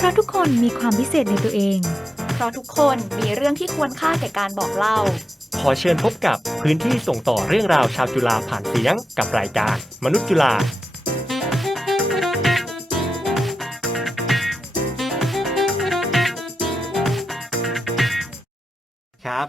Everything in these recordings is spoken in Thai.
เพราะทุกคนมีความพิเศษในตัวเอง เพราะทุกคนมีเรื่องที่ควรค่าแก่การบอกเล่า ขอเชิญพบกับพื้นที่ส่งต่อเรื่องราวชาวจุฬาผ่านเสียงกับรายการ มนุษย์จุฬา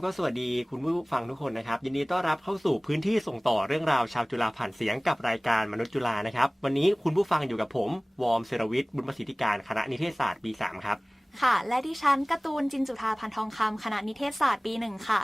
ก็สวัสดีคุณผู้ฟังทุกคนนะครับ ยินดีต้อนรับเข้าสู่พื้นที่ส่งต่อเรื่องราวชาวจุฬาผ่านเสียงกับรายการมนุษย์จุฬานะครับ วันนี้คุณผู้ฟังอยู่กับผม วอร์มเซรวิทย์บุญประสิทธิการคณะนิเทศศาสตร์ปี3ครับ ค่ะ และดิฉันการ์ตูนจินจุธาพันทองคำคณะนิเทศศาสตร์ปีหนึ่งค่ะ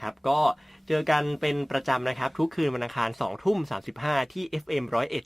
ครับก็เจอกันเป็นประจำนะครับ ทุกคืนวันอังคาร2ทุ่ม35 ที่ FM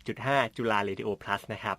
101.5จุฬาเรดิโอ plus นะครับ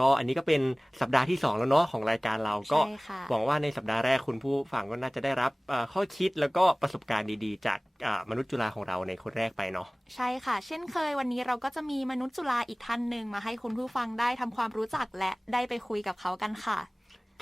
ก็อันนี้ก็เป็นสัปดาห์ที่ 2 แล้วเนาะของรายการเราก็ใช่ค่ะหวังว่าในสัปดาห์แรกคุณผู้ฟังก็น่าจะได้รับเอ่อข้อคิดแล้วก็ประสบการณ์ดีๆ จากอ่ามนุษย์จุฬาของเราในคนแรกไปเนาะใช่ค่ะ เช่นเคยวันนี้เราก็จะมีมนุษย์จุฬาอีกท่านหนึ่งมาให้คุณผู้ฟังได้ทำความรู้จักและได้ไปคุยกับเขากันค่ะ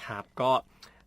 ครับก็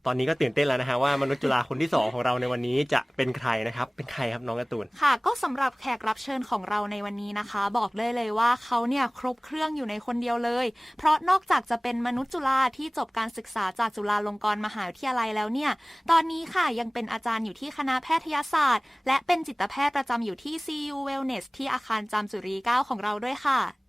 ตอนนี้ก็ตื่นเต้นแล้วนะฮะว่ามนุษย์จุฬาคนที่สองของเราในวันนี้จะเป็นใครนะครับ เป็นใครครับน้องการ์ตูน ค่ะ ก็สำหรับแขกรับเชิญของเราในวันนี้นะคะ บอกได้เลยว่าเขาเนี่ยครบเครื่องอยู่ในคนเดียวเลย เพราะนอกจากจะเป็นมนุษย์จุฬาที่จบการศึกษาจากจุฬาลงกรณ์มหาวิทยาลัยแล้วเนี่ย ตอนนี้ค่ะยังเป็นอาจารย์อยู่ที่คณะแพทยศาสตร์ และเป็นจิตแพทย์ประจำอยู่ที่ CU Wellness ที่อาคารจามจุรี9ของเราด้วยค่ะ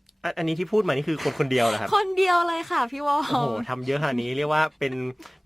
อันอันนี้ที่พูดมานี่คือคนคนเดียวเหรอครับ คนเดียวเลยค่ะพี่วอโอ้โหทำเยอะขนาดนี้เรียกว่าเป็น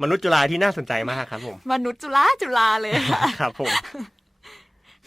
มนุษย์จุฬาที่น่าสนใจมากครับผม มนุษย์จุฬาจุฬาเลยค่ะ ครับผม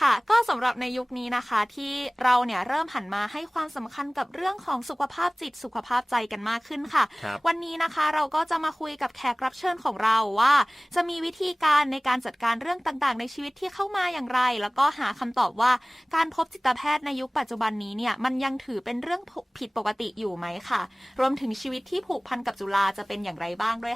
ค่ะ ก็สำหรับในยุคนี้นะคะ ที่เราเนี่ยเริ่มหันมาให้ความสำคัญกับเรื่องของสุขภาพจิตสุขภาพใจกันมากขึ้นค่ะครับวันนี้นะคะเราก็จะมาคุยกับแขกรับเชิญของเราว่า จะมีวิธีการในการจัดการเรื่องต่างๆ ในชีวิตที่เข้ามาอย่างไร แล้วก็หาคำตอบว่าการพบจิตแพทย์ในยุคปัจจุบันนี้เนี่ยมันยังถือเป็นเรื่องผิดปกติอยู่ไหมค่ะ รวมถึงชีวิตที่ผูกพันกับจุฬาจะเป็นอย่างไรบ้างด้วย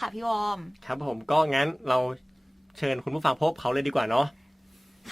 ค่ะพี่วอม ครับผมก็งั้นเราเชิญคุณผู้ฟังพบเขาเลยดีกว่าเนาะ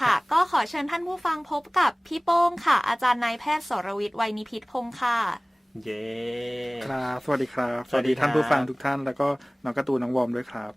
ค่ะ ก็ขอเชิญท่านผู้ฟังพบกับพี่โป้งค่ะ อาจารย์นายแพทย์สรวิทย์ไวยนิพิษพงศ์ค่ะ เย้ ครับสวัสดีครับ สวัสดีครับท่านผู้ฟังทุกท่าน แล้วก็น้องการ์ตูนน้องวอมด้วยครับ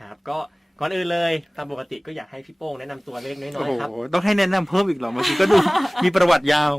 ครับ ก็ก่อนอื่นเลยตามปกติก็อยากให้พี่โป้งแนะนำตัวเล็กน้โอ้อยโหๆครับต้องให้แนะนำเพิ่มอีกเหรอเมื่อกี้ก็ดูมีประวัติยาว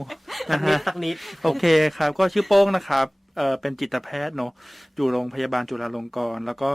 สันะกนิดฮะสักนิด โอเคครับ ก็ชื่อโป้งนะครับ เอ่อเป็นจิตแพทย์เนาะอยู่โรงพยาบาลจุฬาลงกรณ์แล้วก็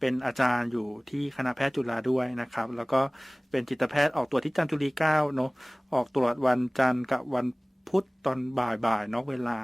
เป็นอาจารย์อยู่ที่คณะแพทย์จุฬาด้วยนะครับ แล้วก็เป็นจิตแพทย์ออกตรวจที่จันทบุรีเก้าเนาะออกตรวจวันจันทร์กับวันพุธตอนบ่ายๆนอกเวลา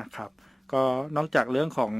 นะครับ ก็นอกจากเรื่องของ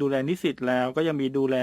ดูแลนิสิตแล้วก็ยังมีดูแล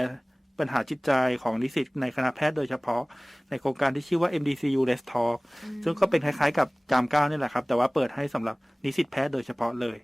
ปัญหาจิตใจของนิสิตในคณะแพทย์โดยเฉพาะ ในโครงการที่ชื่อว่า MDCU Let's Talk ซึ่งก็เป็นคล้ายๆ กับจามเก้านี่แหละครับ แต่ว่าเปิดให้สำหรับนิสิตแพทย์โดยเฉพาะเลย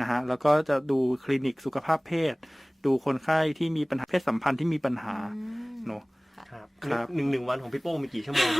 นะฮะแล้วก็จะดูคลินิกสุขภาพเพศ ดูคนไข้ที่มีปัญหาเพศสัมพันธ์ที่มีปัญหาอืมเนอะครับครับหนึ่งหนึ่งวันของพี่โป้งมีกี่ชั่วโมง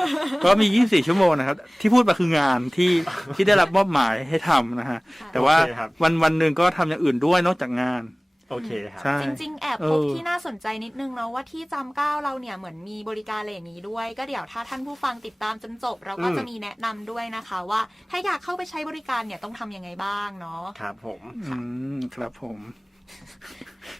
ก็มี 24 ชั่วโมงนะครับ ที่พูดมาคืองานที่ที่ได้รับมอบหมายให้ทำนะฮะค่ะแต่ว่าโอเคครับวันวันหนึ่งก็ทำอย่างอื่นด้วยนอกจากงาน โอเคครับใช่จริง ๆ แอบเอพบอที่น่าสนใจนิดนึงเนาะว่าที่จำเก้าเราเนี่ยเหมือนมีบริการอะไรอย่างนี้ด้วย ก็เดี๋ยวถ้าท่านผู้ฟังติดตามจนจบ เราก็อืมจะมีแนะนำด้วยนะคะ ว่าถ้าอยากเข้าไปใช้บริการเนี่ยต้องทำยังไงบ้างเนาะครับผม อืม ครับผม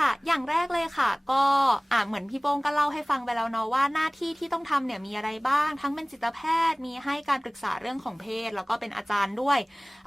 ค่ะ อย่างแรกเลยค่ะ ก็อ่าเหมือนพี่โป้งก็เล่าให้ฟังไปแล้วเนาะว่าหน้าที่ที่ต้องทำเนี่ยมีอะไรบ้าง ทั้งเป็นจิตแพทย์มีให้การปรึกษาเรื่องของเพศ แล้วก็เป็นอาจารย์ด้วย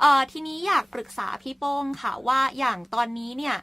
เอ่อทีนี้อยากปรึกษาพี่โป้งค่ะว่าอย่างตอนนี้เนี่ย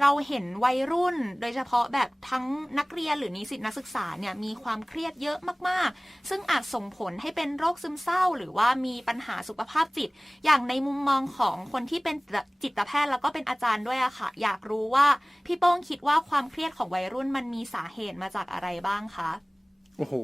เราเห็นวัยรุ่น โดยเฉพาะแบบทั้งนักเรียนหรือนิสิตนักศึกษาเนี่ยมีความเครียดเยอะมากๆ ซึ่งอาจส่งผลให้เป็นโรคซึมเศร้า หรือว่ามีปัญหาสุขภาพจิต อย่างในมุมมองของคนที่เป็นจิตแพทย์แล้วก็เป็นอาจารย์ด้วยอะค่ะ อยากรู้ว่าพี่โป้งคิดว่าความเครียดของวัยรุ่นมันมีสาเหตุมาจากอะไรบ้างคะ โอ้โห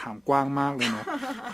ถามกว้างมากเลยเนาะ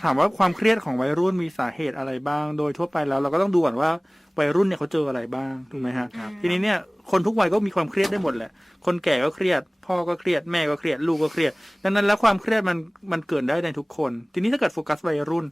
ถามว่าความเครียดของวัยรุ่นมีสาเหตุอะไรบ้าง โดยทั่วไปแล้วเราก็ต้องดูก่อนว่า วัยรุ่นเนี่ยเขาเจออะไรบ้างถูกไหมฮะครับทีนี้เนี่ยคนทุกวัยก็มีความเครียดได้หมดแหละ คนแก่ก็เครียด พ่อก็เครียด แม่ก็เครียด ลูกก็เครียด ดังนั้นแล้วความเครียดมันมันเกิดได้ในทุกคน ทีนี้ถ้าเกิดโฟกัสวัยรุ่น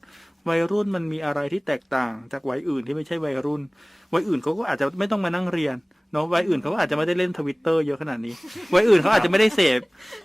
วัยรุ่นมันมีอะไรที่แตกต่างจากวัยอื่นที่ไม่ใช่วัยรุ่น วัยอื่นเขาก็อาจจะไม่ต้องมานั่งเรียนเนาะวัยอื่นเขาก็อาจจะไม่ได้เล่นทวิตเตอร์เยอะขนาดนี้ วัยอื่นเขาอาจจะไม่ได้เสพ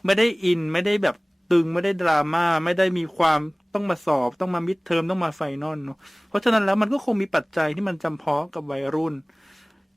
ไม่ได้อิน ไม่ได้แบบตึง ไม่ได้ดราม่า ไม่ได้มีความ ต้องมาสอบต้องมามิดเทอมต้องมาไฟนอลเนาะเพราะฉะนั้นแล้วมันก็คงมีปัจจัยที่มันจำเพาะกับวัยรุ่น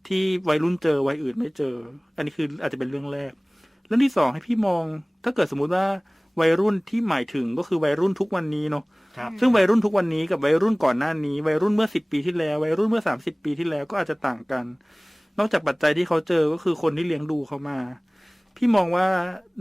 ที่วัยรุ่นเจอวัยอื่นไม่เจอ อันนี้คืออาจจะเป็นเรื่องแรก เรื่องที่สองให้พี่มอง ถ้าเกิดสมมุติว่าวัยรุ่นที่หมายถึงก็คือวัยรุ่นทุกวันนี้เนาะครับซึ่งวัยรุ่นทุกวันนี้กับวัยรุ่นก่อนหน้านี้ วัยรุ่นเมื่อสิบปีที่แล้ว วัยรุ่นเมื่อสามสิบปีที่แล้วก็อาจจะต่างกัน นอกจากปัจจัยที่เขาเจอก็คือคนที่เลี้ยงดูเขามา พี่มองว่า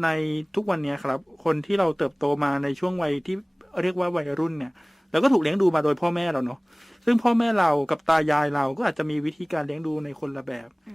ในทุกวันเนี้ยครับ คนที่เราเติบโตมาในช่วงวัยที่ เรียกว่าวัยรุ่นเนี่ยเราก็ถูกเลี้ยงดูมาโดยพ่อแม่เราเนาะซึ่งพ่อแม่เรากับตายายเราก็อาจจะมีวิธีการเลี้ยงดูในคนละแบบอื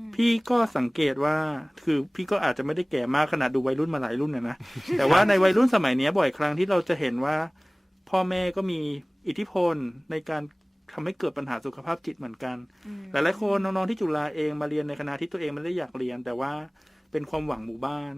มพี่ก็สังเกตว่าคือพี่ก็อาจจะไม่ได้แก่มากขนาดดูวัยรุ่นมาหลายรุ่นนะนะแต่ว่าในวัยรุ่นสมัยเนี้ยบ่อยครั้งที่เราจะเห็นว่า พ่อแม่ก็มีอิทธิพลในการทำให้เกิดปัญหาสุขภาพจิตเหมือนกันอืมหลายๆคนน้องๆที่จุฬาเองมาเรียนในคณะที่ตัวเองไม่ได้อยากเรียน แต่ว่า เป็นความหวังหมู่บ้าน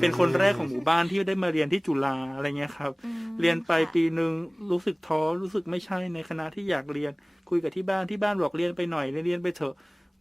เป็นคนแรกของหมู่บ้านที่ได้มาเรียนที่จุฬาอะไรเงี้ยครับอืมเรียนไปค่ะปีหนึ่งรู้สึกท้อรู้สึกไม่ใช่ในคณะที่อยากเรียน คุยกับที่บ้านที่บ้านบอกเรียนไปหน่อยเรียนไปเถอะ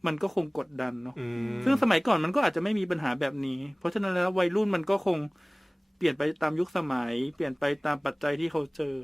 มันก็คงกดดันเนาะอืมซึ่งสมัยก่อนมันก็อาจจะไม่มีปัญหาแบบนี้ เพราะฉะนั้นแล้ววัยรุ่นมันก็คงเปลี่ยนไปตามยุคสมัย เปลี่ยนไปตามปัจจัยที่เขาเจอ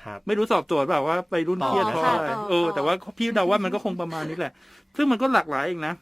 ครับไม่รู้สอบโจทย์แบบว่าวัยรุ่นเครียดเพราะอะไรต่อค่ะเออแต่ว่าพี่เดาว่ามันก็คงประมาณนี้แหละ ซึ่งมันก็หลากหลายเองนะ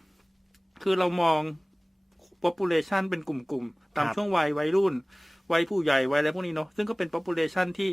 คือเรามอง population เป็นกลุ่มๆ ตามครับช่วงวัยวัยรุ่น วัยผู้ใหญ่ วัยอะไรพวกนี้เนาะ ซึ่งก็เป็น population ที่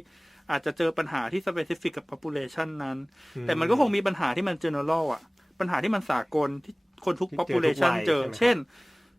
อาจจะเจอปัญหาที่ specific กับ population นั้น แต่มันก็คงมีปัญหาที่มัน general อะ ปัญหาที่มันสากลที่คนทุกที่เจอทุก population วัยเจอใช่ไหมเช่น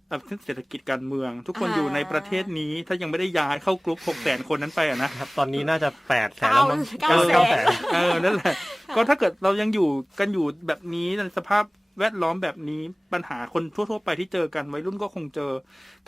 เอ่อเศรษฐกิจการเมือง ทุกคนอยู่ในประเทศนี้ ถ้ายังไม่ได้ย้ายเข้ากลุ่มหกแสนคนนั้นไปอะนะครับ ตอนนี้น่าจะแปดแสนแล้วมั้งเก้าเก้าแสนเออนั่นแหละ ก็ถ้าเกิดเรายังอยู่กันอยู่แบบนี้ในสภาพ แวดล้อมแบบนี้ปัญหาคนทั่ว ๆ ไปที่เจอกันวัยรุ่นก็คงเจอ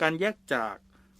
การแยกจาก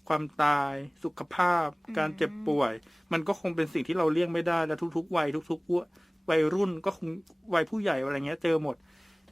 ความตายสุขภาพ การเจ็บป่วย มันก็คงเป็นสิ่งที่เราเลี่ยงไม่ได้และทุกๆวัยทุกๆวัยรุ่นก็คงวัยผู้ใหญ่อะไรเงี้ย เจอหมด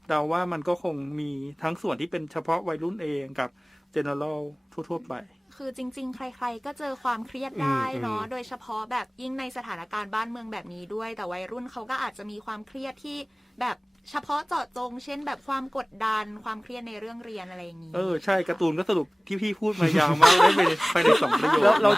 เดาว่ามันก็คงมีทั้งส่วนที่เป็นเฉพาะวัยรุ่นเองกับ general ทั่ว ๆ ไป คือจริง ๆ ใคร ๆ ก็เจอความเครียดได้อืมเนาะอืมโดยเฉพาะแบบยิ่งในสถานการณ์บ้านเมืองแบบนี้ด้วย แต่วัยรุ่นเขาก็อาจจะมีความเครียดที่แบบ เฉพาะเจาะจง เช่นแบบความกดดันความเครียดในเรื่องเรียนอะไรอย่างนี้ เออใช่การ์ตูนก็สรุปที่พี่พูดมายาวมากได้ไปภายในสองประโยคแล้วเรา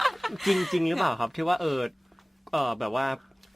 จริงจริงๆหรือเปล่าครับที่ว่าเออเออแบบว่า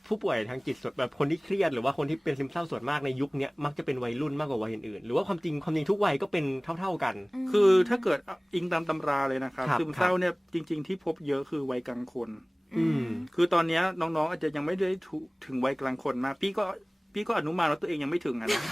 ผู้ป่วยทางจิตส่วนแบบคนที่เครียดหรือว่าคนที่เป็นซึมเศร้าส่วนมากในยุคเนี้ยมักจะเป็นวัยรุ่นมากกว่าวัยอื่นๆหรือว่าความจริงความจริงทุกวัยก็เป็นเท่า ๆกันมคือถ้าเกิดอิงตามตำราเลยนะครับครับซึมเศร้าเนี่ยจริง ๆ ที่พบเยอะคือวัยกลางคนอืมคือตอนเนี้ยน้องๆอาจจะยังไม่ได้ถูถึงวัยกลางคนมากพี่ก็ พี่ก็อนุมานว่าตัวเองยังไม่ถึงอะนะ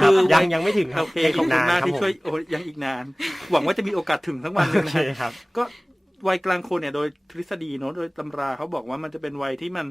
คือวัยังยังไม่ถึงครับโอเคขอบคุณมากที่ช่วยโอ้ยังอีกนาน หวังว่าจะมีโอกาสถึงทั้งวันหนึ่งโอนะเคครับ ก็วัยกลางคนเนี่ยโดยทฤษฎีเนอะโดยตำราเขาบอกว่ามันจะเป็นวัยที่มัน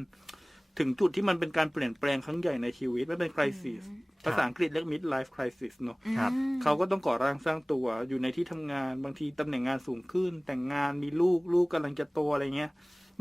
ถึงจุดที่มันเป็นการเปลี่ยนแปลงครั้งใหญ่ในชีวิตมันเป็นคริสิสภาษาอังกฤษเรียก mid life crisis เนอะครับอืมเขาก็ต้องก่อร่างสร้างตัวอยู่ในที่ทำงานบางทีตำแหน่งงานสูงขึ้น แต่งงานมีลูกลูกกำลังจะโตอะไรเงี้ย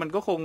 มันก็คง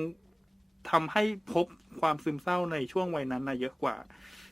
ทำให้พบความซึมเศร้าในช่วงวัยนั้นนะเยอะกว่า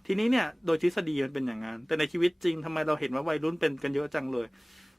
ทีนี้เนี่ย โดยทฤษฎีมันเป็นอย่างนั้น แต่ในชีวิตจริงทำไมเราเห็นว่าวัยรุ่นเป็นกันเยอะจังเลย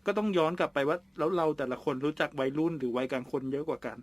ก็ต้องย้อนกลับไปว่าแล้วเราแต่ละคนรู้จักวัยรุ่นหรือวัยกลางคนเยอะกว่ากัน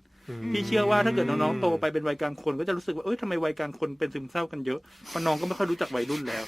พี่เชื่อว่าถ้าเกิดน้องๆโตไปเป็นวัยกลางคน ก็จะรู้สึกว่าเอ้ยทำไมวัยกลางคนเป็นซึมเศร้ากันเยอะเพราะน้องก็ไม่ค่อยรู้จักวัยรุ่นแล้ว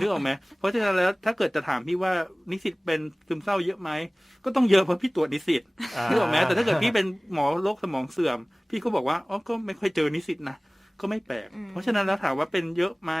นึกออกไหมเพราะฉะนั้นแล้วถ้าเกิดจะถามพี่ว่านิสิตเป็นซึมเศร้าเยอะไหมก็ต้องเยอะเพราะพี่ตรวจนิสิตนึกออกไหมแต่ถ้าเกิดพี่เป็นหมอโรคสมองเสื่อม พี่ก็บอกว่าอ๋อก็ไม่ค่อยเจอนิสิตนะก็ไม่แปลกอืมเพราะฉะนั้นแล้วถามว่าเป็นเยอะไหม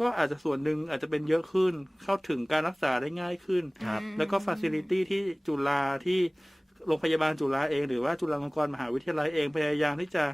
ก็อาจจะส่วนหนึ่งอาจจะเป็นเยอะขึ้น เข้าถึงการรักษาได้ง่ายขึ้นครับแล้วก็ฟ a ซิลิตี้ที่จุฬาที่โรงพยาบาลจุฬาเอง หรือว่าจุฬาลงกรณ์มหาวิทยาลัยเองพยายามที่จะ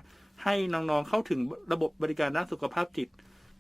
ให้น้องๆเข้าถึงระบบบริการด้านสุขภาพจิต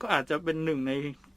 ก็อาจจะเป็นหนึ่งใน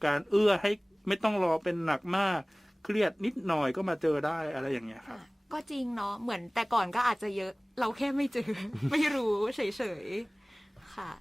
การเอื้อให้ไม่ต้องรอเป็นหนักมาก เครียดนิดหน่อยก็มาเจอได้อะไรอย่างเงี้ยครับก็จริงเนาะเหมือนแต่ก่อนก็อาจจะเยอะ เราแค่ไม่เจอ ไม่รู้เฉยๆค่ะ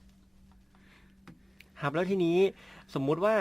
ครับแล้วทีนี้ สมมุติว่า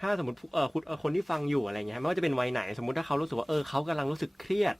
ถ้าสมมติเออคุณเอ่อคนที่ฟังอยู่อะไรเงี้ยไม่ว่าจะเป็นวัยไหน สมมติถ้าเขารู้สึกว่าเออเขากำลังรู้สึกเครียด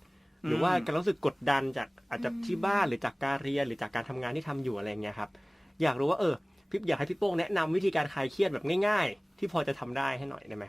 หรือว่าอืมกำลังรู้สึกกดดันจากอาจจะอืมที่บ้านหรือจากการเรียนหรือจากการทำงานที่ทำอยู่อะไรเงี้ยครับ อยากรู้ว่าเออพี่อยากให้พี่โป้งแนะนำวิธีการคลายเครียดแบบง่าย ๆ ที่พอจะทำได้ให้หน่อยได้ไหม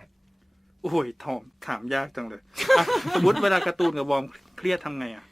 โอ้ยถามถามยากจังเลยอะสมมติเวลาการ์ตูนกับวอร์มเครียดทำไงอะ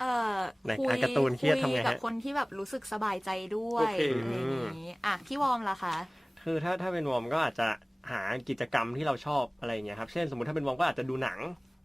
เอ่อในคุยอ่านการ์ตูนเครียดทำไงฮะกับคนที่แบบรู้สึกสบายใจด้วยโอเคอะไรอย่างนี้อะพี่วอมล่ะคะ คือถ้าถ้าเป็นวอร์มก็อาจจะหากิจกรรมที่เราชอบอะไรอย่างเงี้ยครับ เช่นสมมติถ้าเป็นวอร์มก็อาจจะดูหนัง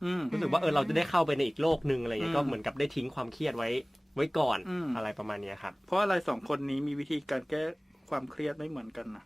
อืม รู้สึกว่าเออเราจะได้เข้าไปในอีกโลกหนึ่งอะไรเงี้ยอืมก็เหมือนกับได้ทิ้งความเครียดไว้ไว้ก่อนอืม อะไรประมาณเนี้ยครับ เพราะอะไรสองคนนี้มีวิธีการแก้ความเครียดไม่เหมือนกันนะ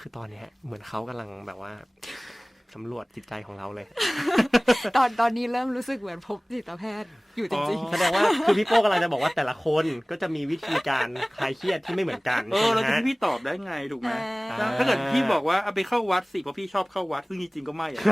คือตอนเนี้ยเหมือนเขากำลังแบบว่าสำรวจจิตใจของเราเลย ตอนตอนนี้เริ่มรู้สึกเหมือนพบจิตแพทย์ อยู่จริงอ๋อแสดงว่าคือพี่โป้กำลังจะบอกว่าแต่ละคนก็จะมีวิธีการคลายเครียดที่ไม่เหมือนกันเออใช่เราไหมจะฮะให้พี่ตอบได้ไงถูกไหมอ่าถ้าถ้าเกิดพี่บอกว่าเอาไปเข้าวัดสิเพราะพี่ชอบเข้าวัดซึ่งจริงๆก็ไม่อะ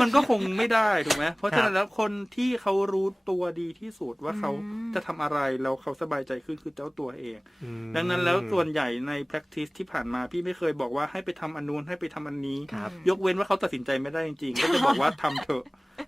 มันก็คงไม่ได้ถูกไหมเพราะฉะนั้นแล้วคนที่เขารู้ตัวดีที่สุดว่าเขาอืมจะทำอะไรแล้วเขาสบายใจขึ้นคือเจ้าตัวเองอืมดังนั้นแล้วส่วนใหญ่ใน practice ที่ผ่านมาพี่ไม่เคยบอกว่าให้ไปทำอันนู้นให้ไปทำอันนี้ครับยกเว้นว่าเขาตัดสินใจไม่ได้จริงๆก็จะบอกว่าทำเถอะ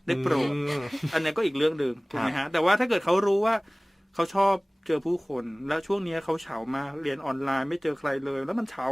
ได้โปรดอืมอันนี้ก็อีกเรื่องหนึ่งถูกไหมครัฮะบแต่ว่าถ้าเกิดเขารู้ว่าเขาชอบเจอผู้คนแล้วช่วงนี้เขาเฉามากเรียนออนไลน์ไม่เจอใครเลย แล้วมันเฉา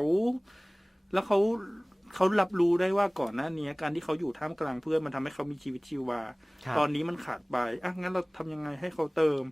แล้วเขาเขารับรู้ได้ว่าก่อนหน้านี้การที่เขาอยู่ท่ามกลางเพื่อนมันทำให้เขามีชีวิตชีวาครับตอนนี้มันขาดไปอะงั้นเราทำยังไงให้เขาเติม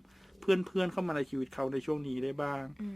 เพื่อนเพื่อนๆเข้ามาในชีวิตเขาในช่วงนี้ได้บ้างๆอื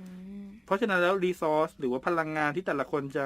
มเพราะฉะนั้นแล้วรีซอสหรือว่าพลังงานที่แต่ละคนจะ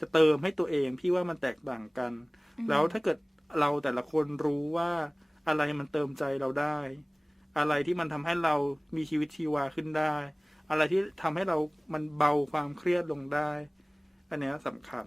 จะเติมให้ตัวเองพี่ว่ามันแตกต่างกัน แล้วถ้าเกิด เราแต่ละคนรู้ว่าอะไรมันเติมใจเราได้ อะไรที่มันทำให้เรามีชีวิตชีวาขึ้นได้ อะไรที่ทำให้เรามันเบาความเครียดลงได้ อันนี้ยสำคัญ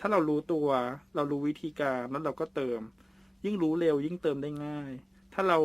ถ้าเรารู้ตัว เรารู้วิธีการแล้วเราก็เติม ยิ่งรู้เร็วยิ่งเติมได้ง่าย ถ้าเรา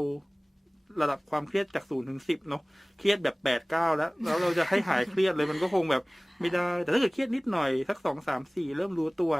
ระดับความเครียดจากศูนย์ถึงสิบเนาะเครียดแบบแปดเก้าแล้ว แล้วเราจะให้หายเครียดเลยมันก็คงแบบไม่ได้ แต่ถ้าเกิดเครียดนิดหน่อยสักสองสามสี่เริ่มรู้ตัว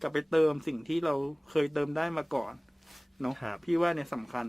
กลับไปเติมสิ่งที่เราเคยเติมได้มาก่อนเนาะครับ พี่ว่าเนี่ยสำคัญ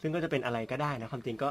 ซึ่งก็จะเป็นอะไรก็ได้นะความจริงก็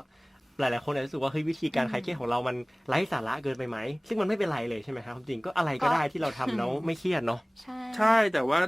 หลายๆคนอาจจะรู้สึกว่าเฮ้ยวิธีการคลายเครียดของเรามันไร้สาระเกินไปไหม ซึ่งมันไม่เป็นไรเลยใช่ไหมครับความจริงก็อะไรก็ได้ที่เราทำแล้วไม่เครียดเนาะใช่ ใช่แต่ว่า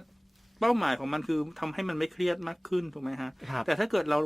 เป้าหมายของมันคือทำให้มันไม่เครียดมากขึ้นถูกไหมฮะ ครับ แต่ถ้าเกิดเรา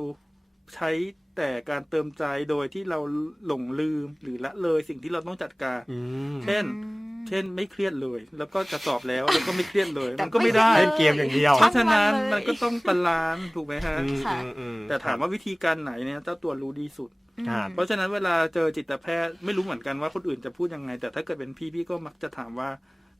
ใช้แต่การเติมใจโดยที่เราหลงลืมหรือละเลยสิ่งที่เราต้องจัดการอืมเช่นอืมเช่นไม่เครียดเลย แล้วก็จะสอบแล้วแล้วก็ไม่เครียดเลยแต่มันก็ไม่ได้ไม่เล่นเกมอย่างเดียวเพราะฉะนั้นทั้งวันเลยมันก็ต้องบาลานซ์ถูกไหมฮะอืมค่ะอืมอืมแต่ถามว่าวิธีการไหนเนี่ยเจ้าตัวรู้ดีสุดครับเพราะฉะนั้นเวลาเจอจิตแพทย์ไม่รู้เหมือนกันว่าคนอื่นจะพูดยังไง แต่ถ้าเกิดเป็นพี่พี่ก็มักจะถามว่า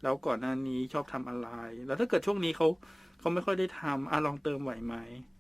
แล้วก่อนหน้านี้ชอบทำอะไร แล้วถ้าเกิดช่วงนี้เขาเขาไม่ค่อยได้ทำอะลองเติมไหวไหมอืม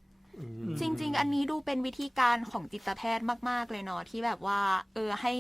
จริง ๆ อันนี้ดูเป็นวิธีการของจิตแพทย์มาก ๆ เลยเนาะที่แบบว่า เออให้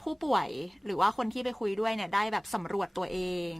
ผู้ป่วยหรือว่าคนที่ไปคุยด้วยเนี่ย ได้แบบสำรวจตัวเอง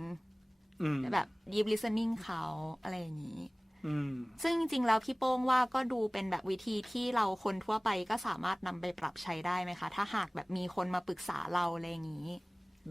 อืมแบบ deep listening เขาอะไรอย่างนี้อืมซึ่งจริง ๆ แล้วพี่โป้งว่าก็ดูเป็นแบบวิธีที่เราคนทั่วไปก็สามารถนำไปปรับใช้ได้ไหมคะ ถ้าหากแบบมีคนมาปรึกษาเราอะไรอย่างนี้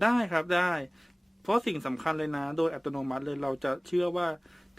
ได้ครับได้ เพราะสิ่งสำคัญเลยนะ โดยอัตโนมัติเลยเราจะเชื่อว่า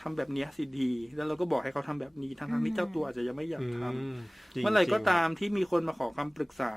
ทำแบบเนี้ยสิดี แล้วเราก็บอกให้เขาทำแบบนี้ทั้งทั้งๆที่เจ้าตัวอาจจะยังไม่อยากทำอืมจงๆเมื่อไหร่ก็ตามที่มีคนมาขอคำปรึกษา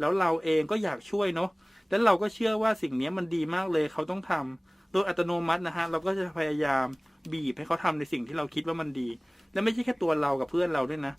แล้วเราเองก็อยากช่วยเนาะแล้วเราก็เชื่อว่าสิ่งเนี้ยมันดีมากเลยเขาต้องทำโดยอัตโนมัตินะฮะเราก็จะพยายามบีบให้เขาทำในสิ่งที่เราคิดว่ามันดี และไม่ใช่แค่ตัวเรากับเพื่อนเราด้วยนะ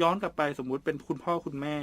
ย้อนกลับไปสมมุติเป็นคุณพ่อคุณแม่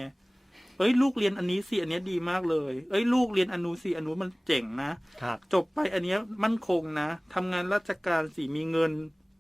เอ้ยลูกเรียนอันนี้สิอันเนี้ยดีมากเลย เอ้ยลูกเรียนอันนู้นสิอันนู้นมันเจ๋งนะครับ จบไปอันเนี้ยมั่นคงนะทำงานราชการสิมีเงิน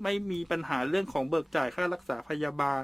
ไม่มีปัญหาเรื่องของเบิกจ่ายค่ารักษาพยาบาล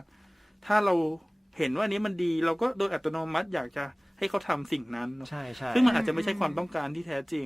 ถ้าเราเห็นว่าอันนี้มันดี เราก็โดยอัตโนมัติอยากจะให้เขาทำสิ่งนั้นเนอะใช่ใช่ซึ่งมันอาจจะไม่ใช่ความต้องการที่แท้จริง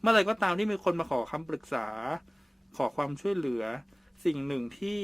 เมื่อไหรก็ตามที่มีคนมาขอคำปรึกษา ขอความช่วยเหลือ สิ่งหนึ่งที่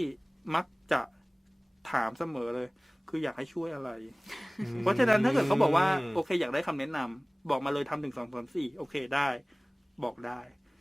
มักจะถามเสมอเลย คืออยากให้ช่วยอะไรอืมเพราะฉะนั้นถ้าเกิดเขาบอกว่าโอเค อยากได้คำแนะนำบอกมาเลยทำหนึ่งสองสามสี่โอเคได้ บอกได้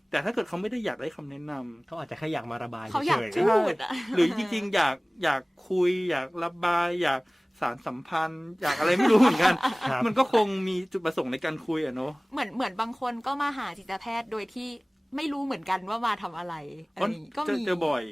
แต่ถ้าเกิดเขาไม่ได้อยากได้คำแนะนำเขาอาจจะแค่อยากมาระบายเขาอยากฉยๆพูดอะหรือจริงๆอยากอยากคุย อยากระบาย อยากสารสัมพันธ์ อยากอะไรไม่รู้เหมือนกันครับมันก็คงมีจุดประสงค์ในการคุยอะเนาะเหมือนเหมือนบางคนก็มาหาจิตแพทย์โดยที่ไม่รู้เหมือนกันว่ามาทำอะไรอะไรอย่างงี้ก็เจอมีเจอบ่อย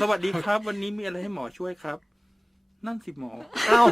สวัสดีครับ วันนี้มีอะไรให้หมอช่วยครับ นั่นสิหมอเอ้า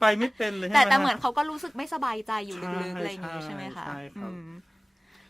ไปไม่เป็นเลยใช่แต่ไหมแต่เหมืฮะอนเขาก็รู้สึกไม่สบายใจอยู่ใช่ลึกๆอะไรอย่างงี้ใช่ใช่ไหมคะใช่ครับอืม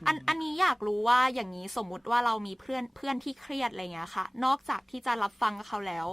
อันอันนี้อยากรู้ว่าอย่างนี้สมมุติว่าเรามีเพื่อนเพื่อนที่เครียดอะไรเงี้ยค่ะ นอกจากที่จะรับฟังเขาแล้ว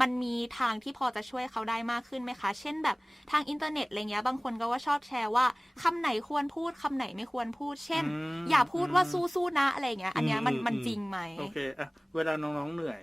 มันมีทางที่พอจะช่วยเขาได้มากขึ้นไหมคะ เช่นแบบทางอินเทอร์เน็ตอะไรเงี้ย บางคนก็ว่าชอบแชร์ว่าคำไหนควรพูดคำไหนไม่ควรพูด เช่นมอย่าพูดว่าสู้ๆนะอะไรเงี้ย อันเนี้ยมันอืมมันอืมจริงไหมโอเคอะเวลาน้องๆเหนื่อย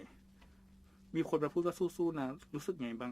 มีคนมาพูดว่าสู้ๆนะรู้สึกไงบ้าง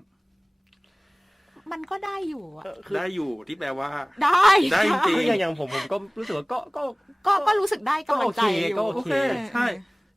มันก็ได้อยู่อะคือได้อยู่ที่แปลว่า ได้ได้จริคืออย่างอย่างผมผมก็รู้สึกว่าก็ก็ก็ก็รู้สึกได้กำลังใจอยู่ก็โอโอเคเคใช่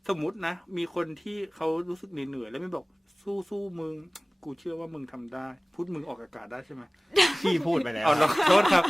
สมมตินะ มีคนที่เขารู้สึกเหนื่อยๆแล้วไม่บอกสู้สู้ๆมึง กูเชื่อว่ามึงทำได้ พูดมึงออกอากาศได้ใช่ไหมพี่พูดไปแล้วเอาเราขอโทษครับ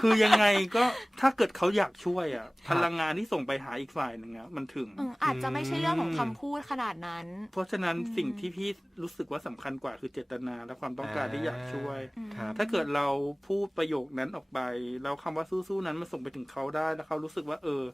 คือยังไงก็ถ้าเกิดเขาอยากช่วยอะครับพลังงานที่ส่งไปหาอีกฝ่ายหนึ่งอะมันถึงอืมอาจจะไม่ใช่เรื่องของอืมคำพูดขนาดนั้น เพราะฉะนั้นอืมสิ่งที่พี่รู้สึกว่าสำคัญกว่าคือเจตนาและความต้องการที่อยากช่วยอืมครับถ้าเกิดเราพูดประโยคนั้นออกไปแล้วคำว่าสู้ๆนั้นมันส่งไปถึงเขาได้แล้วเขารู้สึกว่า เออ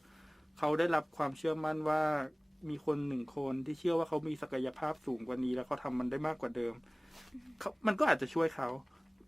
เขาได้รับความเชื่อมั่นว่า มีคนหนึ่งคนที่เชื่อว่าเขามีศักยภาพสูงกว่านี้ แล้วเขาทำมันได้มากกว่าเดิมเขามันก็อาจจะช่วยเขา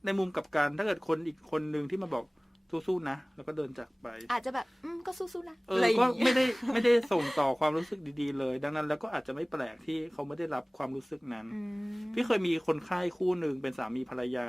ในมุมกลับการถ้าเกิดคนอีกคนหนึ่งที่มาบอกสู้ๆนะ แล้วก็เดินจากไป อาจจะแบบอืมก็สู้ๆนะเอออะไรอย่างก็งี้ไม่ได้ไม่ได้ส่งต่อความรู้สึกดีๆเลย ดังนั้นแล้วก็อาจจะไม่แปลกที่เขาไม่ได้รับความรู้สึกนั้นอืมพี่เคยมีคนไข้คู่หนึ่งเป็นสามีภรรยา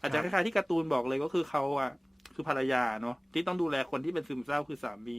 อาจจะคล้ายๆที่การ์ตูนบอกเลยก็คือเขาอะคือภรรยาเนาะที่ต้องดูแลคนที่เป็นซึมเศร้าคือสามี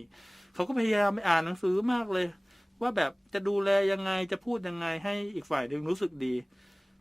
เขาก็พยายามไปอ่านหนังสือมากเลย ว่าแบบจะดูแลยังไงจะพูดยังไงให้อีกฝ่ายหนึ่งรู้สึกดี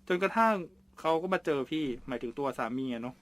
จนกระทั่งเขาก็มาเจอพี่หมายถึงตัวสามีอะเนาะ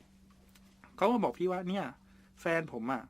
เขามาบอกพี่ว่าเนี่ย แฟนผมอะ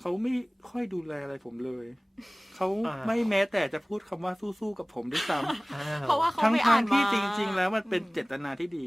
เขาไม่ค่อยดูแลอะไรผมเลย เขาอ่าไม่แม้แต่จะพูดคำว่าสู้ๆกับผมด้วยซ้ำอ้วเพราะว่าเขาทั้งไปทาอ่างนที่มาจริง ๆ แล้วมันเป็นอืมเจตนาที่ดี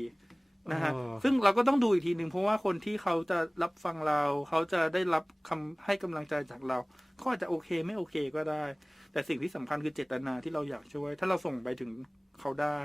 นะฮะโอ้ซึ่งเราก็ต้องดูอีกทีหนึ่งเพราะว่าคนที่เขาจะรับฟังเรา เขาจะได้รับคำให้กำลังใจจากเราเขาอาจจะโอเคไม่โอเคก็ได้ แต่สิ่งที่สำคัญคือเจตนาที่เราอยากช่วย ถ้าเราส่งไปถึงเขาได้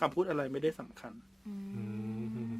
คำพูดอะไรไม่ได้สำคัญอืม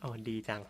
โอ้ดีจัง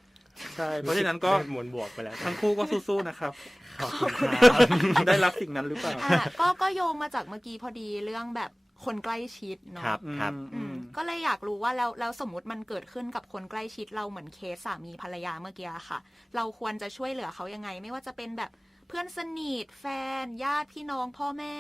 ใช่เพราะฉะนั้นก็ได้มวลบวกไปแล้ว ทั้งคู่ก็สู้ๆนะครับขอบคุณครับได้รับสิ่งนั้นหรือเปล่าอะก็ก็โยงมาจากเมื่อกี้พอดีเรื่องแบบ คนใกล้ชิดเนาะครับอืมครับอือืมมก็เลยอยากรู้ว่าแล้วแล้วสมมติมันเกิดขึ้นกับคนใกล้ชิดเราเหมือนเคสสามีภรรยาเมื่อกี้อะค่ะ เราควรจะช่วยเหลือเขายังไง ไม่ว่าจะเป็นแบบเพื่อนสนิทแฟน ญาติพี่น้องพ่อแม่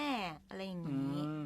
อะไรอย่างอืนี้ม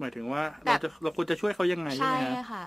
หมายถึงว่าแบเราบจะเราควรจะช่วยเขายังไงใช่ใช่ไหมฮะค่ะ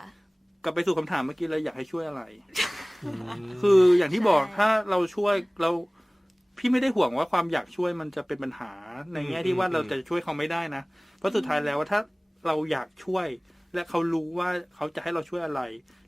กลับไปสู่คำถามเมื่อกี้เลยอยากให้ช่วยอะไรอืมคืออย่างที่บอกใช่ถ้าเราช่วยเราพี่ไม่ได้ห่วงว่าความอยากช่วยมันจะเป็นปัญหาในแง่ที่ว่าเราจะช่วยเขาไม่ได้นะ เพราะสุดท้ายแล้วว่าถ้า เราอยากช่วย และเขารู้ว่าเขาจะให้เราช่วยอะไร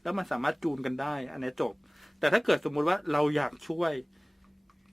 แล้วมันสามารถจูนกันได้ อันนี้จบ แต่ถ้าเกิดสมมุติว่าเราอยากช่วย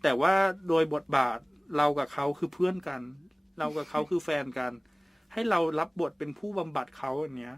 แต่ว่าโดยบทบาทเรากับเขาคือเพื่อนกัน เรากับเขาคือแฟนกัน ให้เรารับบทเป็นผู้บำบัดเขาอย่างเนี้ย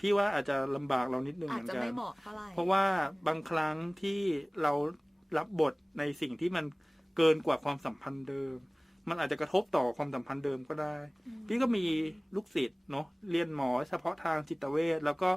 พี่ว่าอาจจะลำบากเรานิดนึงอาเหจมือนจะกันไม่เหมาะเท่าไหร่เพราะว่าบางครั้งที่เรารับบทในสิ่งที่มันเกินกว่าความสัมพันธ์เดิม มันอาจจะกระทบต่อความสัมพันธ์เดิมก็ได้อืมพี่ก็มีลูกศิษย์เนาะเรียนหมอเฉพาะทางจิตเวชแล้วก็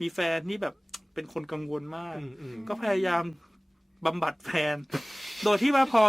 มีแฟนที่แบบเป็นคนกังวลมากอืมอืมก็พยายามบำบัดแฟน โดยที่ว่าพอ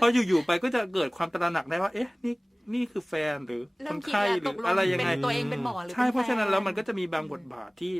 พออยู่ๆไปก็จะเกิดความตระหนักได้ว่า เอ๊ะนี่นี่คือแฟนหรือคเริ่นมคิดไข้แล้วหรืตอกลงอะไรยังไงเป็นตัวเองเป็นหมอหรือใช่ป็เพราะฉะนั้นแฟแล้วมันก็จะมีบางบทบาทที่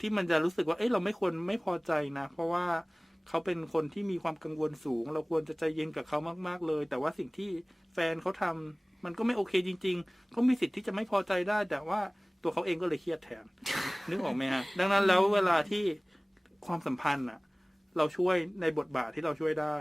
ที่มันจะรู้สึกว่า เอ้ยเราไม่ควรไม่พอใจนะ เพราะว่า เขาเป็นคนที่มีความกังวลสูง เราควรจะใจเย็นกับเขามาก ๆ เลย แต่ว่าสิ่งที่แฟนเขาทำมันก็ไม่โอเคจริงๆเขามีสิทธิ์ที่จะไม่พอใจได้ แต่ว่าตัวเขาเองก็เลยเครียดแทนนึกออกไหมฮะ ดังนั้นแล้วเวลาที่ความสัมพันธ์อะเราช่วยในบทบาทที่เราช่วยได้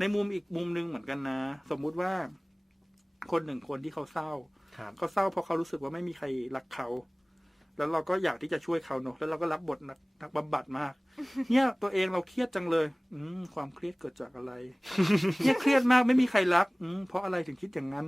ในมุมอีกมุมหนึงเหมือนกันนะ สมมุติว่า คนหนึ่งคนที่เขาเศร้าครับเขาเศร้าเพราะเขารู้สึกว่าไม่มีใครรักเขา แล้วเราก็อยากที่จะช่วยเขาเนอะแล้วเราก็รับบทนักนักบำบัดมาก เนี่ยตัวเองเราเครียดจังเลย อืมความเครียดเกิดจากอะไร เนี่ยเครียดมากไม่มีใครรัก อืมเพราะอะไรถึงคิดอย่างนั้น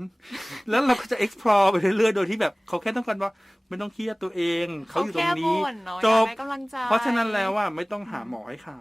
แล้วเราก็จะ explore ไปเรื่อยๆโดยที่แบบเขาแค่ต้องการว่าไม่ต้องเครียดตัวเอง เขาอยู่ตรงนี้แค่บ่นเนาะจอยากบได้กำลังใจเพราะฉะนั้นแล้วว่าไม่ต้องหาหมอให้เขา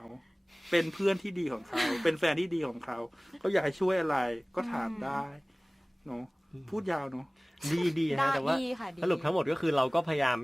เป็นเพื่อนที่ดีของเขา เป็นแฟนที่ดีของเขาเขาอยากให้ช่วยอะไรก็ถามได้เนาะพูดยาวเนาะดีดีได้นะแต่ว่าดีค่ะดีสรุปทั้งหมดก็คือเราก็พยายาม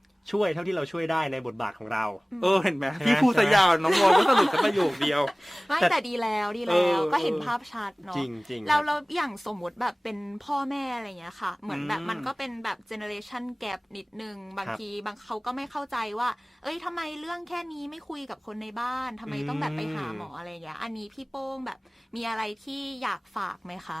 ช่วยเท่าที่เราช่วยได้ในบทบาทของเรา เออเห็นไหมใช่ไหมพี่พูดซะยาวน้องวอนก็สรุปแค่ประโยคเดียวไม่แต่แต่ดีแล้วดีเอแล้วอก็เห็นเออภาพชัดเนาะจริงจริงแล้วเราอย่างสมมุติแบบเป็นพ่อแม่อะไรเงี้ยค่ะ เหมือนแบบอืมมันก็เป็นแบบเจเนอเรชันแก p นิดนึง บางครับทีบางเขาก็ไม่เข้าใจว่า เอ้ยทำไมเรื่องแค่นี้ไม่คุยกับคนในบ้านทำไมต้องแบบไปหาหมออะไรอย่างเงี้ยอันนี้พี่โป้งแบบมีอะไรที่อยากฝากไหมคะ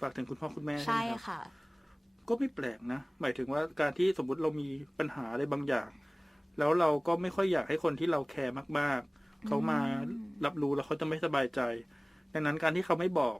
ฝากถึงคุณพ่อคุณแม่ใช่ไหมรับค่ะ ก็ไม่แปลกนะ หมายถึงว่าการที่สมมติเรามีปัญหาอะไรบางอย่าง แล้วเราก็ไม่ค่อยอยากให้คนที่เราแคร์มาก ๆ เขามารับรู้แล้วเขาจะไม่สบายใจ ดังนั้นการที่เขาไม่บอก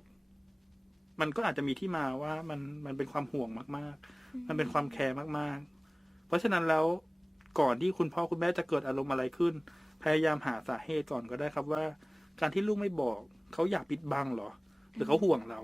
มันก็อาจจะมีที่มาว่ามันมันเป็นความห่วงมาก ๆ มันเป็นความแคร์มาก ๆ เพราะฉะนั้นแล้วก่อนที่คุณพ่อคุณแม่จะเกิดอารมณ์อะไรขึ้น พยายามหาสาเหตุก่อนก็ได้ครับว่า การที่ลูกไม่บอกเขาอยากปิดบังหรอ หรือเขาห่วงเรา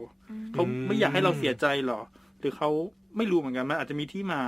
เขาไม่อยากให้เราเสียใจหรอ หรือเขา ไม่รู้เหมือนกันมันอาจจะมีที่มา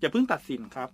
อย่าเพิ่งตัดสินครับ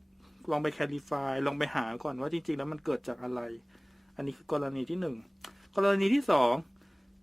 คลองไปแคลิฟายลองไปหาก่อนว่าจริง ๆ แล้วมันเกิดจากอะไร อันนี้คือกรณีที่หนึ่งกรณีที่สอง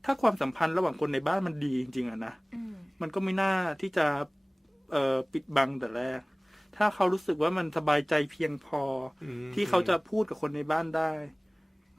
ถ้าความสัมพันธ์ระหว่างคนในบ้านมันดีจริงๆอะนะอืมมันก็ไม่น่าที่จะเอ่อปิดบังแต่แรก ถ้าเขารู้สึกว่ามันสบายใจเพียงพออืมที่เขาจะพูดกับคนในบ้านได้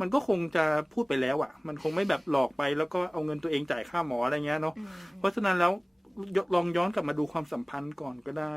มันก็คงจะพูดไปแล้วอะ่ะมันคงไม่แบบหลอกไปแล้วก็เอาเงินตัวเองจ่ายค่าหมออะไรเงี้ยเนาะอืมเพราะฉะนั้นแล้วย ลองย้อนกลับมาดูความสัมพันธ์ก่อนก็ได้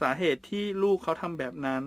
สาเหตุที่ลูกเขาทำแบบนั้น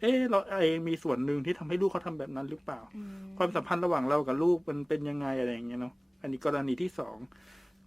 เอ๊ะเราเองมีส่วนหนึ่งที่ทำให้ลูกเขาทำแบบนั้นหรือเปล่าอืมความสัมพันธ์ระหว่างเรากับลูกมันเป็นยังไงอะไรอย่างเงี้ยเนาะอันนี้กรณีที่สอง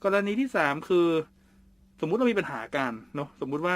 กรณีที่สามคือ สมมุติเรามีปัญหากันเนาะสมมุติว่า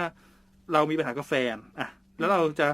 เรามีปัญหากับแฟนอะแล้วเราจะ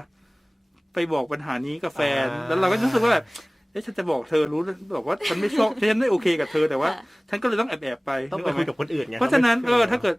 ไปบอกปัญหานี้กับแฟน แล้วเราก็รู้สึกว่าแบบเอ๊ะฉันจะบอกเธอรู้บอกว่าฉันไม่ชอบฉันไม่โอเคกับเธอแต่ว่าค่ะฉันก็เลยต้องแอบแอบๆไปต้องนึไปกกคุหยมกับคนอื่นไงเพราะฉะนั้นเออไม่ถ้าเกิด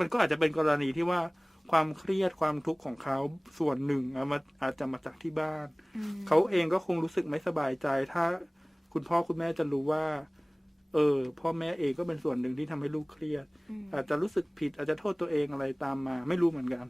มันก็อาจจะเป็นกรณีที่ว่าความเครียดความทุกข์ของเขาส่วนหนึ่งเอามาอาจจะมาจากที่บ้านอืมเขาเองก็คงรู้สึกไม่สบายใจ ถ้าคุณพ่อคุณแม่จะรู้ว่า เออ พ่อแม่เองก็เป็นส่วนหนึ่งที่ทำให้ลูกเครียดอืมอาจจะรู้สึกผิดอาจจะโทษตัวเองอะไรตามมา ไม่รู้เหมือนกัน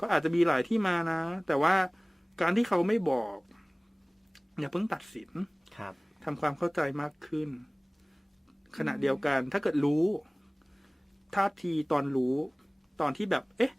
ก็อาจจะมีหลายที่มานะ แต่ว่าการที่เขาไม่บอก อย่าเพิ่งตัดสินครับทำความเข้าใจมากขึ้น ขณะเดียวกัน ถ้าเกิดรู้ท่าทีตอนรู้ ตอนที่แบบ เอ๊ะ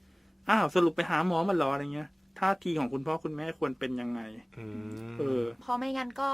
อ้าวสรุปไปหาหมอมาเหรออะไรเงี้ยท่าทีของคุณพ่อคุณแม่ควรเป็นยังไงอืมเออเพราะไม่งั้นก็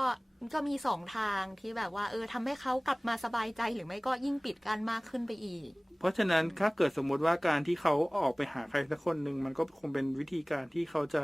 ก็มีสองทางที่แบบว่า เออทำให้เขากลับมาสบายใจหรือไม่ก็ยิ่งปิดกันมากขึ้นไปอีก เพราะฉะนั้นถ้าเกิดสมมุติว่าการที่เขาออกไปหาใครสักคนหนึ่งมันก็คงเป็นวิธีการที่เขาจะ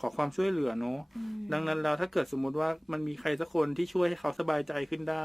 ขอความช่วยเหลือเนาะอืมดังนั้นแล้วถ้าเกิดสมมุติว่ามันมีใครสักคนที่ช่วยให้เขาสบายใจขึ้นได้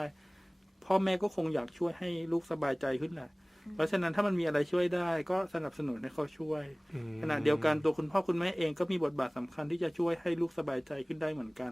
พ่อแม่ก็คงอยากช่วยให้ลูกสบายใจขึ้นแหละเพราะฉะนั้นถ้ามันมีอะไรช่วยได้ก็สนับสนุนให้เขาช่วยอืมขณะเดียวกันตัวคุณพ่อคุณแม่เองก็มีบทบาทสำคัญที่จะช่วยให้ลูกสบายใจขึ้นได้เหมือนกัน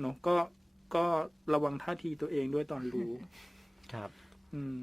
เนาะก็ก็ระวังท่าทีตัวเองด้วยตอนรู้ ครับ อืม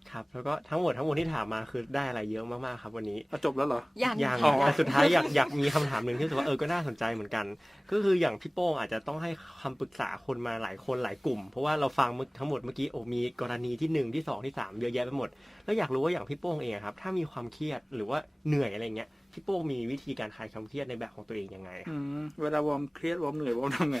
ครับแล้วก็ทั้งหมดทั้งมวลที่ถามมาคือได้อะไรเยอะมากๆครับวันนี้อะจบแล้วเหรออย่างอย่างอ๋อ แต่สุดท้ายอยากอยากมีคำถามหนึ่งที่รู้สึกว่าเออก็น่าสนใจเหมือนกัน ก็คืออย่างพี่โป้งอาจจะต้องให้คำปรึกษาคนมาหลายคนหลายกลุ่ม เพราะว่าเราฟังมึกทั้งหมดเมื่อกี้โอ้มีกรณีที่หนึ่งที่สองที่สามเยอะแยะไปหมด แล้วอยากรู้ว่าอย่างพี่โป้งเองอะครับ ถ้ามีความเครียดหรือว่าเหนื่อยอะไรเงี้ย พี่โป้งมีวิธีการคลายความเครียดในแบบของตัวเองยังไงอืมเวลาวอร์มเครียดวอร์มเหนื่อยวอร์มทำไง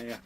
อะ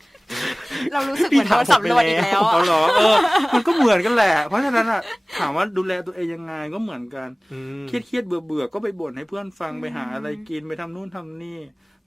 เรารู้สึกเหมือนโดนสำรวจอีกแล้วเอาอะเหรอเออ มันก็เหมือนกันแหละ เพราะฉะนั้นอะถามว่าดูแลตัวเองยังไงก็เหมือนกัน อืมเครียดเครียดเบื่อเบื่อก็ไปบ่นให้เพื่อนฟังอืม ไปหาอะไรกินไปทำนู่นทำนี่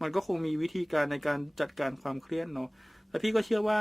มันก็คงมีวิธีการในการจัดการความเครียดเนาะแต่พี่ก็เชื่อว่า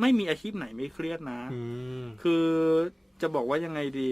ไม่มีอาชีพไหนไม่เครียดนะ อืมคือจะบอกว่ายังไงดี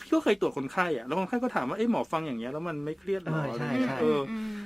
พี่ก็เคยตรวจคนไข้อะแล้วคนไข้ก็ถามว่าเอ๊ะหมอฟังอย่างเงี้ยแล้วมันไม่เครียดเหรออะไรเงี้ยเอออืม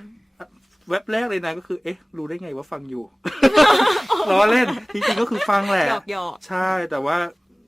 เว็บแรกเลยนะก็คือ เอ๊ะ รู้ได้ไงว่าฟังอยู่ล้อเล่นจริงๆก็คือฟังแหละหยอกหยอกใช่แต่ว่า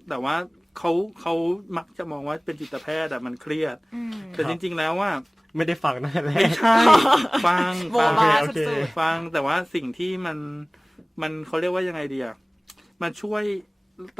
แต่ว่าเขาเขามักจะมองว่าเป็นจิตแพทย์แต่มันเครียดอืมแต่จริง ๆ แล้วว่าไม่ได้ฟังตั้งแต่แรไม่กใช่ ฟังโบฟังบาโอเคสุดฟังแต่ว่าสิ่งที่มันมันเขาเรียกว่ายังไงดีอะมันช่วย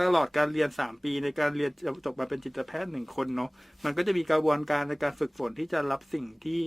ตลอดการเรียนสามปีในการเรียนจบมาเป็นจิตแพทย์หนึ่งคนเนาะมันก็จะมีกระบวนการในการฝึกฝนที่จะรับสิ่งที่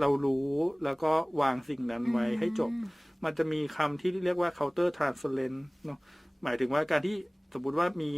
เรารู้แล้วก็วางสิ่งนั้นๆไว้ให้จบอืมมันจะมีคำที่เรียกว่า counter transference เนาะหมายถึงว่าการที่สมมติว่ามี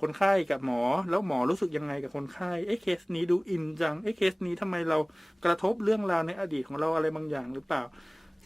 คนไข้กับหมอแล้วหมอรู้สึกยังไงกับคนไข้เอ๊ะเคสนี้ดูอินจังเอ๊ะเคสนี้ทำไมเรากระทบเรื่องราวในอดีตของเราอะไรบางอย่างหรือเปล่า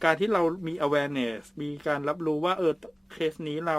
การที่เรามี awareness มีการรับรู้ว่าเออเคสนี้เรา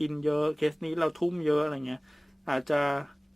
อินเยอะเคสนี้เราทุ่มเยอะอะไรเงี้ย อาจจะ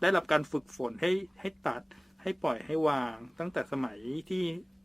ได้รับการฝึกฝนให้ให้ตัดให้ปล่อยให้วาง ตั้งแต่สมัยที่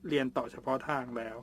เรียนต่อเฉพาะทางแล้ว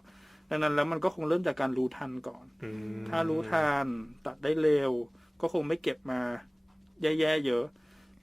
ดังนั้นแล้วมันก็คงเริ่มจากการรู้ทันก่อนอืมถ้ารู้ทันตัดได้เร็ว ก็คงไม่เก็บมาแย่ๆเยอะ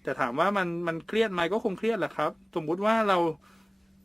แต่ถามว่ามันมันเครียดไหมก็คงเครียดแหละครับ สมมุติว่าเรา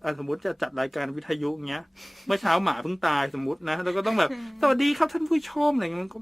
อะสมมติจะจัดรายการวิทยุอย่างเงี้ย เมื่อเช้าหมาเพิ่งตายสมมตินะ แล้วก็ต้องแบบ สวัสดีครับท่านผู้ชมอะไรเงี้ยมันก็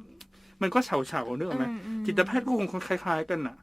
มันก็เฉาเฉาๆนึกออกไหมอืมจิตแพทย์ก็คงคล้าย ๆ กันน่ะ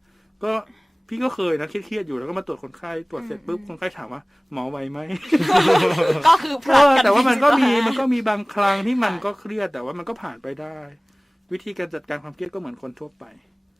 ก็พี่ก็เคยนะเครียดๆอยู่แล้วก็มาตรวจคนไข้ตรวจเสร็จปุ๊บคนไข้ถามว่าหมอไหวไหมก็คือผเอลัดอกันแต่ว่ามันก็มีที่จะมันก็มีบางครั้งที่มันก็เครียดแต่ว่ามันก็ผ่านไปได้ วิธีการจัดการความเครียดก็เหมือนคนทั่วไป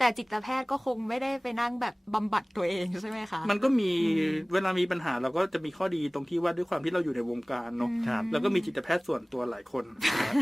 แต่จิตแพทย์ก็คงไม่ได้ไปนั่งแบบบำบัดตัวเองใช่ไหมคะ มันก็มีอืมเวลามีปัญหาเราก็จะมีข้อดีตรงที่ว่าด้วยความที่เราอยู่ในวงการเนาะอืมครับแล้วก็มีจิตแพทย์ส่วนตัวหลายคน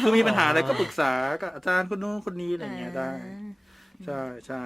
คือมีปัญหาอะไรก็ปรึกษากับอาจารย์คนนู้นคนนี้อะไรเงี้ยได้ ใช่ใช่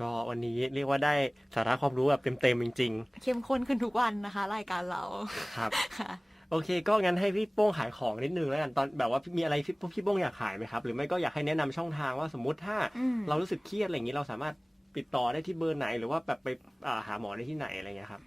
ก็วันนี้เรียกว่าได้สาระความรู้แบบเต็มๆจริงเข้มข้นขึ้นทุกวันนะคะ รายการเราๆครับค่ะ โอเค ก็งั้นให้พี่โป้งขายของนิดนึงแล้วกันตอนแบบว่ามีอะไรพี่พี่โป้งอยากขายไหมครับ หรือไม่ก็อยากให้แนะนำช่องทางว่าสมมติถ้าอืมเรารู้สึกเครียดอะไรอย่างนี้เราสามารถติดต่อได้ที่เบอร์ไหน หรือว่าแบบไปอ่าหาหมอได้ที่ไหนอะไรเงี้ยครับ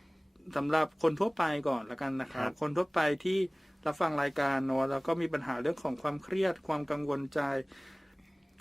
สำหรับคนทั่วไปก่อนละกันนะครัครับบคนทั่วไปที่รับฟังรายการเนอะแล้วก็มีปัญหาเรื่องของความเครียดความกังวลใจ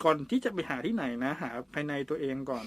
ก่อนที่จะไปหาที่ไหนนะ หาภายในตัวเองก่อน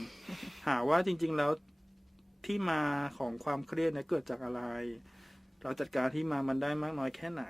หาว่าจริง ๆแล้วที่มาของความเครียดเนี่ยเกิดจากอะไร เราจัดการที่มามันได้มากน้อยแค่ไหน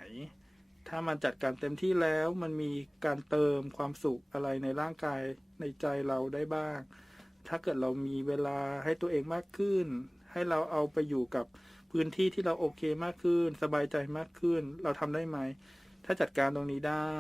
ถ้ามันจัดการเต็มที่แล้วมันมีการเติมความสุขอะไรในร่างกายในใจเราได้บ้าง ถ้าเกิดเรามีเวลาให้ตัวเองมากขึ้น ให้เราเอาไปอยู่กับพื้นที่ที่เราโอเคมากขึ้น สบายใจมากขึ้น เราทำได้ไหม ถ้าจัดการตรงนี้ได้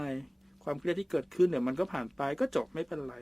ความเครียดที่เกิดขึ้นเนี่ยมันก็ผ่านไปก็จบไม่เป็นไร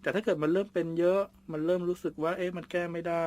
แต่ถ้าเกิดมันเริ่มเป็นเยอะ มันเริ่มรู้สึกว่า เอ๊ะมันแก้ไม่ได้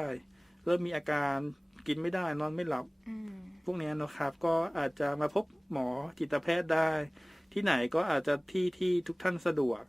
เริ่มมีอาการกินไม่ได้นอนไม่หลับ วกเนี้ยนะครับ ก็อาจจะมาพบหมอจิตแพทย์ได้ ที่ไหนก็อาจจะที่ที่ทุกท่านสะดวก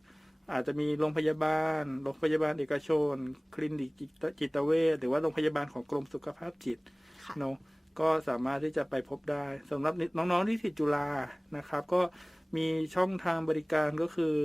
อาจจะมีโรงพยาบาล โรงพยาบาลเอกชน คลินิกจิตจิตเวชหรือว่าโรงพยาบาลของกรมสุขภาพจิตค่ะเนาะก็สามารถที่จะไปพบได้สำหรับน้องๆที่สิทจุฬานะครับ ก็มีช่องทางบริการก็คือ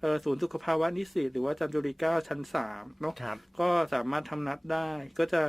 เอ่อศูนย์สุขภาวะนิสิตหรือว่าจันจุรีเก้าชั้นสามเนาะครับก็สามารถทำนัดได้ก็จะ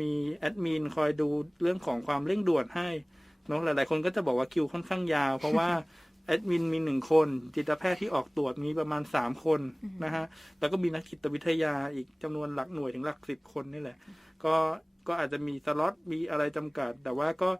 มีแอดมินคอยดูเรื่องของความเร่งด่วนให้เนาะหลาย ๆ คนก็จะบอกว่าคิวค่อนข้างยาว เพราะว่าแอดมินมีหนึ่งคน จิตแพทย์ที่ออกตรวจมีประมาณสามคนอืมนะฮะ แล้วก็มีนักจิตวิทยาอีกจำนวนหลักหน่วยถึงหลักสิบคนนี่แหละ ก็ก็อาจจะมีสล็อตมีอะไรจำกัด แต่ว่าก็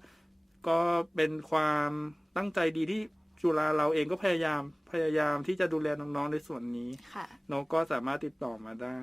ก็เป็นความตั้งใจดีที่จุฬาเราเองก็พยายามพยายามที่จะดูแลน้อง ๆ ในส่วนนี้ค่ะเนาะก็สามารถติดต่อมาได้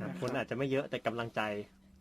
ครับอืมคนอาจจะไม่เยอะแต่กำลังใจ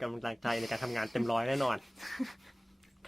กำลังใจในการทำงานเต็มร้อยแน่นอน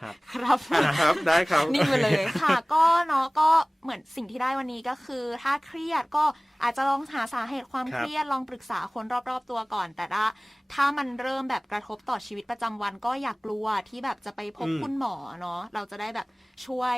ครับ ครับ นะครับ ได้ครับนิ่งไปเลยค่ะ ก็เนาะก็เหมือนสิ่งที่ได้วันนี้ก็คือ ถ้าเครียดก็อาจจะลองหาสาเหตุความครับเครียดลองปรึกษาคนรอบๆตัวก่อน แต่ถ้าถ้ามันเริ่มแบบกระทบต่อชีวิตประจำวัน ก็อย่ากลัวที่แบบจะไปพบอืมคุณหมอเนาะเราจะได้แบบช่วย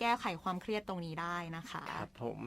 แก้ไขความเครียดตรงนี้ได้นะคะ ครับผม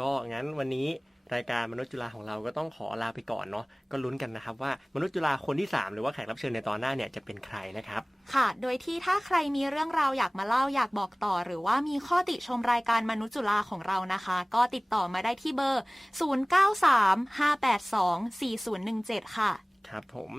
ก็งั้นวันนี้ รายการมนุษย์จุฬาของเราก็ต้องขอลาไปก่อนเนาะก็ลุ้นกันนะครับว่ามนุษย์จุฬาคนที่ 3 หรือว่าแขกรับเชิญในตอนหน้าเนี่ยจะเป็นใครนะครับ ค่ะ โดยที่ถ้าใครมีเรื่องราวอยากมาเล่าอยากบอกต่อ หรือว่ามีข้อติชมรายการมนุษย์จุฬาของเรานะคะ ก็ติดต่อมาได้ที่เบอร์ 0935824017 ค่ะ ครับผม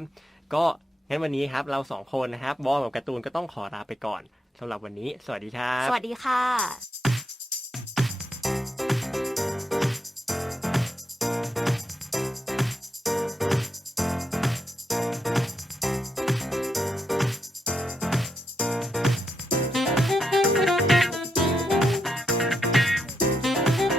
ก็งั้นวันนี้ครับเราสองคนนะครับบอมกับการ์ตูนก็ต้องขอลาไปก่อนสำหรับวันนี้ สวัสดีครับ สวัสดีค่ะ